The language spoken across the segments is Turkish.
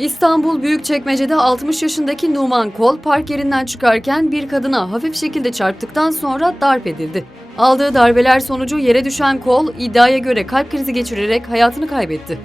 İstanbul Büyükçekmece'de 60 yaşındaki Numan Kol park yerinden çıkarken bir kadına hafif şekilde çarptıktan sonra darp edildi. Aldığı darbeler sonucu yere düşen Kol iddiaya göre kalp krizi geçirerek hayatını kaybetti.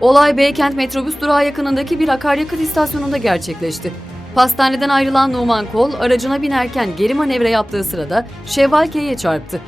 Olay Beykent metrobüs durağı yakınındaki bir akaryakıt istasyonunda gerçekleşti. Pastaneden ayrılan Numan Kol aracına binerken geri manevra yaptığı sırada Şevval K'ye çarptı.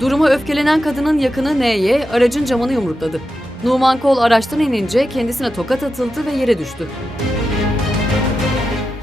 Duruma öfkelenen kadının yakını N'ye aracın camını yumrukladı. Numan Kol araçtan inince kendisine tokat atıldı ve yere düştü.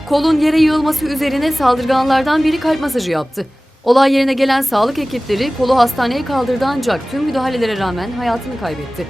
Kolun yere yığılması üzerine saldırganlardan biri kalp masajı yaptı. Olay yerine gelen sağlık ekipleri kolu hastaneye kaldırdı ancak tüm müdahalelere rağmen hayatını kaybetti.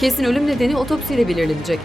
Kesin ölüm nedeni otopsiyle belirlenecek.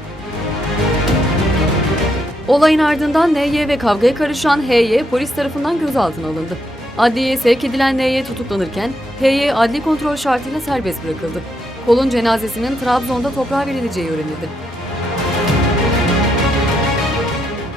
Olayın ardından NY ve kavgaya karışan HY polis tarafından gözaltına alındı. Adliyeye sevk edilen NY tutuklanırken HY adli kontrol şartıyla serbest bırakıldı. Kolun cenazesinin Trabzon'da toprağa verileceği öğrenildi.